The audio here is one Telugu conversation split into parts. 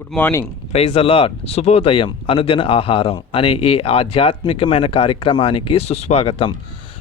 గుడ్ మార్నింగ్ ప్రైజ్ అలాడ్ శుభోదయం. అనుదిన ఆహారం అనే ఈ ఆధ్యాత్మికమైన కార్యక్రమానికి సుస్వాగతం.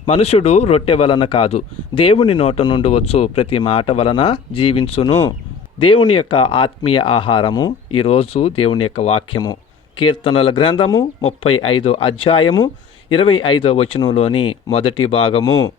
మనుషుడు రొట్టె వలన కాదు దేవుని నోట నుండి వచ్చు ప్రతి మాట వలన జీవించును. దేవుని యొక్క ఆత్మీయ ఆహారము ఈరోజు దేవుని యొక్క వాక్యము. కీర్తనల గ్రంథము ముప్పై ఐదో అధ్యాయము ఇరవై ఐదో వచనంలోని మొదటి భాగము.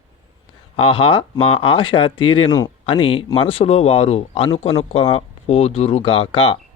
ఆహా మా ఆశ తీరెను అని మనసులో వారు అనుకొనకపోదురుగాక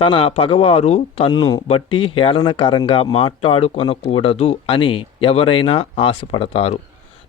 తన పగవారు తన్ను బట్టి హేళనకరంగా మాట్లాడుకొనకూడదు అని ఎవరైనా ఆశపడతారు.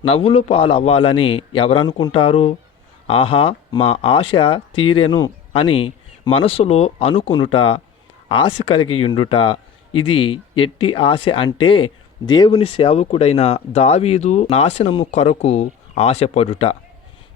నవ్వులు పాలవ్వాలని ఎవరనుకుంటారు? ఆహా మా ఆశ తీరెను అని మనసులో అనుకునుట ఆశ కలిగి ఉండుట ఇది ఎట్టి ఆశ అంటే దేవుని సేవకుడైన దావీదు నాశనము కొరకు ఆశపడుట.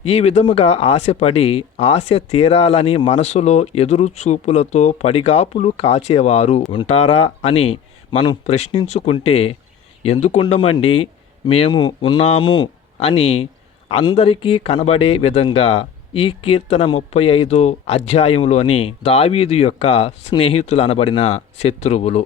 ఈ విధముగా ఆశపడి ఆశ తీరాలని మనసులో ఎదురు చూపులతో పడిగాపులు కాచేవారు ఉంటారా అని మనం ప్రశ్నించుకుంటే ఎందుకుండమండి? మేము ఉన్నాము అని అందరికీ కనబడే విధంగా ఈ కీర్తన ముప్పై ఐదో అధ్యాయంలోని దావీదు యొక్క స్నేహితులు అనబడిన శత్రువులు.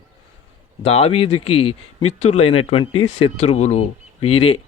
దావీదుకి మిత్రులైనటువంటి శత్రువులు వీరే.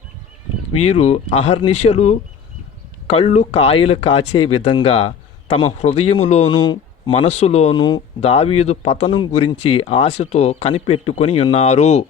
వీరు అహర్నిశలు కళ్ళు కాయలు కాచే విధంగా తమ హృదయములోనూ మనసులోనూ దావీదు పతనం గురించి ఆశతో కనిపెట్టుకొని ఉన్నారు.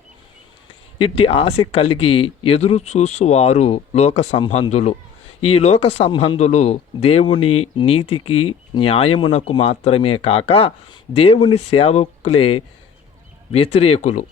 ఇట్టి ఆశ కలిగి ఎదురు చూసువారు లోక సంబంధులు. ఈ లోక సంబంధులు దేవుని నీతికి న్యాయమునకు మాత్రమే కాక దేవుని సేవకులే వ్యతిరేకులు.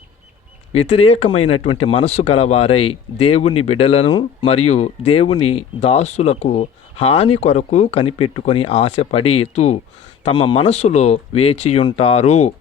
వ్యతిరేకమైనటువంటి మనసు గలవారై దేవుని బిడలను మరియు దేవుని దాసులకు హాని కొరకు కనిపెట్టుకొని ఆశపడితూ తమ మనసులో వేచియుంటారు.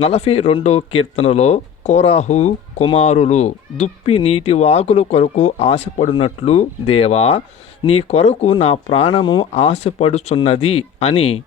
నలభై రెండో కీర్తనలో కోరాహు కుమారులు దుప్పి నీటి వాగుల కొరకు ఆశపడినట్లు దేవా నీ కొరకు నా ప్రాణము ఆశపడుచున్నది అని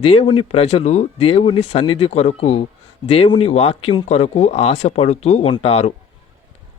దేవుని ప్రజలు దేవుని సన్నిధి కొరకు దేవుని వాక్యం కొరకు ఆశపడుతూ ఉంటారు.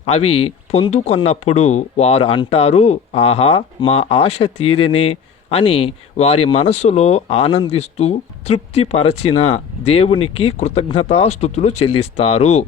అవి పొందుకొన్నప్పుడు వారు అంటారు ఆహా మా ఆశ తీరినే అని వారి మనసులో ఆనందిస్తూ తృప్తిపరచిన దేవునికి కృతజ్ఞతాస్థుతులు చెల్లిస్తారు.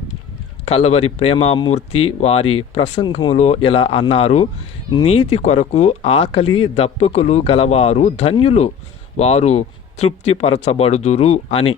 కలవరి ప్రేమామూర్తి వారి ప్రసంగంలో ఇలా అన్నారు నీతి కొరకు ఆకలి దప్పకులు గలవారు ధన్యులు వారు తృప్తిపరచబడుదురు అని.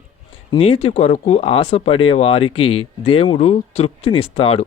నీతి కొరకు ఆశపడే వారికి దేవుడు తృప్తినిస్తాడు.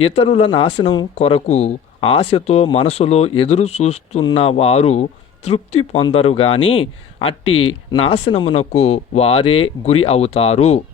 ఇతరుల నాశనం కొరకు ఆశతో మనసులో ఎదురు చూస్తున్న వారు తృప్తి పొందరు గాని అట్టి నాశనమునకు వారే గురి అవుతారు.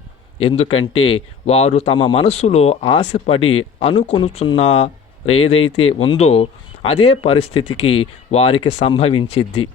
ఎందుకంటే వారు తమ మనసులో ఆశపడి అనుకొనుచున్నారేదైతే ఉందో అదే పరిస్థితికి వారికి సంభవించిద్ది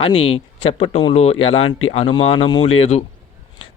అని చెప్పటంలో ఎలాంటి అనుమానము లేదు.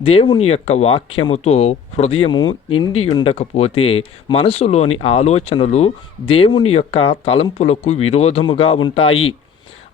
దేవుని యొక్క వాక్యముతో హృదయము నిండి ఉండకపోతే మనసులోని ఆలోచనలు దేవుని యొక్క తలంపులకు విరోధముగా ఉంటాయి.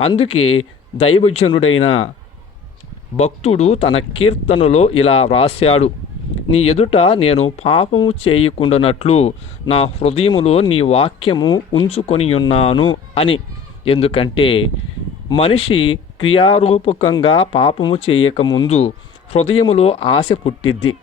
అందుకే దైవజనుడైన భక్తుడు తన కీర్తనలో ఇలా వ్రాశాడు. నీ ఎదుట నేను పాపము చేయకుండానట్లు నా హృదయములో నీ వాక్యము ఉంచుకొని ఉన్నాను అని. ఎందుకంటే మనిషి క్రియారూపకంగా పాపము చేయకముందు హృదయములో ఆశ పుట్టిద్ది.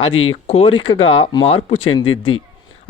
అది కోరికగా మార్పు చెందిద్ది.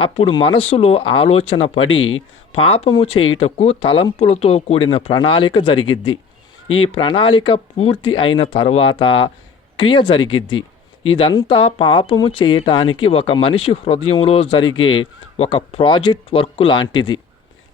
అప్పుడు మనస్సులో ఆలోచన పడి పాపము చేయుటకు తలంపులతో కూడిన ప్రణాళిక జరిగిద్ది. ఈ ప్రణాళిక పూర్తి అయిన తర్వాత క్రియ జరిగిద్ది. ఇదంతా పాపము చేయటానికి ఒక మనిషి హృదయంలో జరిగే ఒక ప్రాజెక్ట్ వర్క్ లాంటిది.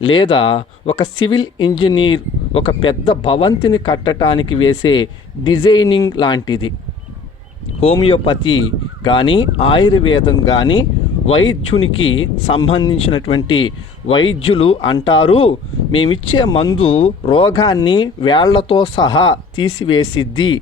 లేదా ఒక సివిల్ ఇంజనీర్ ఒక పెద్ద భవంతిని కట్టడానికి వేసే డిజైనింగ్ లాంటిది. హోమియోపతి కానీ ఆయుర్వేదం కానీ వైద్యునికి సంబంధించినటువంటి వైద్యులు అంటారు. మేమిచ్చే మందు రోగాన్ని వేళ్ళతో సహా తీసివేసిద్ది.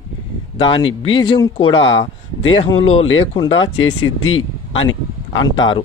దాని బీజం కూడా దేహంలో లేకుండా చేసిద్ది అని అంటారు.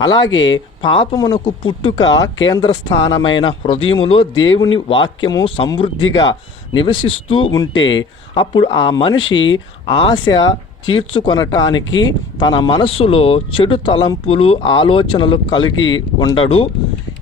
అలాగే పాపమునకు పుట్టుక కేంద్రస్థానమైన హృదయములో దేవుని వాక్యము సమృద్ధిగా నివసిస్తూ ఉంటే అప్పుడు ఆ మనిషి ఆశ తీర్చుకొనటానికి తన మనస్సులో చెడు తలంపులు ఆలోచనలు కలిగి ఉండడు.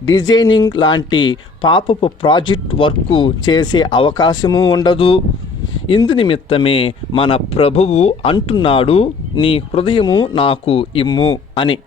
డిజైనింగ్ లాంటి పాపపు ప్రాజెక్ట్ వర్క్ చేసే అవకాశము ఉండదు. ఇందు నిమిత్తమే మన ప్రభువు అంటున్నాడు నీ హృదయము నాకు ఇమ్ము అని.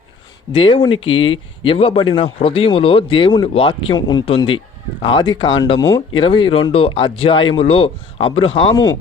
దేవునికి ఇవ్వబడిన హృదయములో దేవుని వాక్యం ఉంటుంది. ఆది కాండము ఇరవై రెండో అధ్యాయములో అబ్రహాము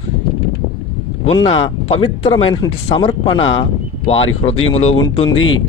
ఉన్న పవిత్రమైనటువంటి సమర్పణ వారి హృదయములో ఉంటుంది.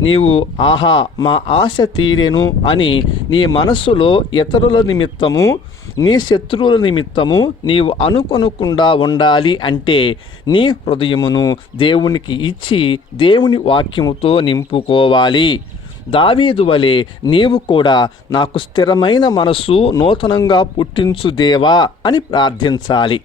నీవు ఆహా మా ఆశ తీరేను అని నీ మనస్సులో ఇతరుల నిమిత్తము నీ శత్రువుల నిమిత్తము నీవు అనుకొనకుండా ఉండాలి అంటే నీ హృదయమును దేవునికి ఇచ్చి దేవుని వాక్యముతో నింపుకోవాలి. దావీదు వలె నీవు కూడా నాకు స్థిరమైన మనస్సు నూతనంగా పుట్టించు దేవా అని ప్రార్థించాలి.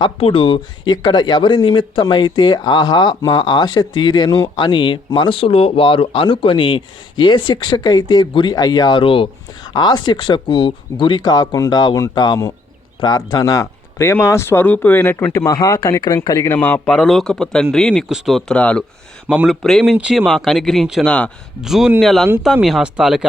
అప్పుడు ఇక్కడ ఎవరి నిమిత్తమైతే ఆహా మా ఆశ తీరెను అని మనసులో వారు అనుకొని ఏ శిక్షకైతే గురి అయ్యారో ఆ శిక్షకు గురి కాకుండా ఉంటాము. ప్రార్థన. ప్రేమ స్వరూపమైనటువంటి మహాకనికరం కలిగిన మా పరలోకపు తండ్రి నీకు స్తోత్రాలు. మమ్మల్ని ప్రేమించి మాకు అనుగ్రహించిన జూన్యలంతా మీ హస్తాలకి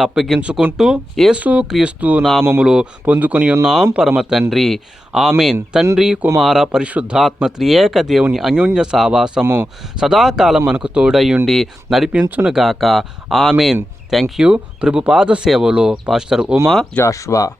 అప్పగించుకుంటూ యేసు క్రీస్తు నామములో పొందుకొని ఉన్నాం పరమ తండ్రి. ఆమెన్. తండ్రి కుమార పరిశుద్ధాత్మ త్రియేక దేవుని అన్యోన్య సావాసము సదాకాలం మనకు తోడయ్యుండి నడిపించునుగాక. ఆమెన్. థ్యాంక్ యూ ప్రభుపాద సేవలో పాస్టర్ ఉమా జాష్వా.